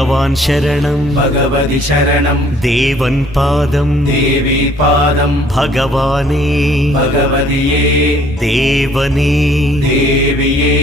பகவான் சரணம் பகவதி சரணம் தேவன் பாதம் தேவி பாதம் பகவானே பகவதியே தேவனே தேவியே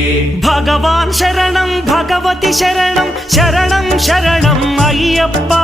பகவான் சரணம் பகவதி சரணம் சரணம் சரணம் ஐயப்பா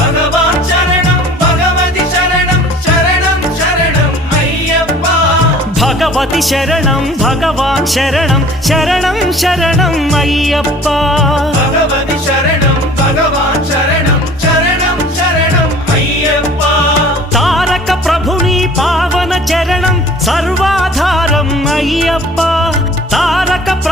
பகவான் சரணம் பகவதி சரணம் சரணம் சரணம் ஐயப்பா பகவதி சரணம் பகவான் சரணம் சரணம் சரணம் ஐயப்பா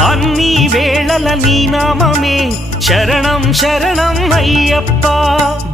అన్ని వేళల నీ నామే శరణం శరణం అయ్యప్ప.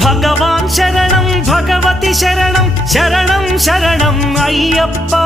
భగవాన్ శరణం భగవతి శరణం. శరణం శరణం అయ్యప్ప.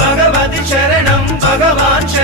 భగవతి శరణం భగవాన్ శరణం.